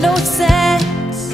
no sense,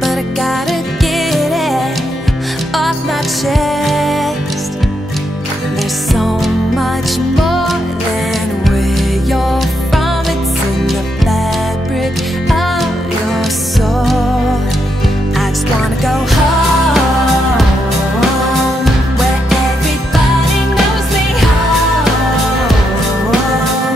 but I gotta get it off my chest.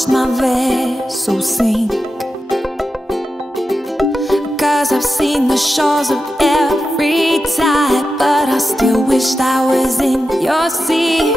watch my vessel sink. Cause I've seen the shores of every tide, but I still wish I was in your sea.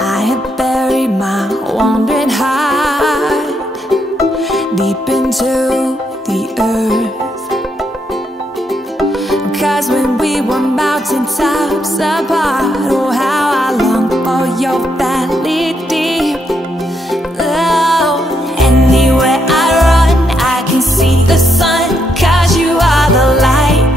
I have buried my wandering heart deep into the earth. Cause when we were mountain tops apart, oh, how I long for your back.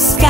sky.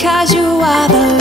cause you are the